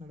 നട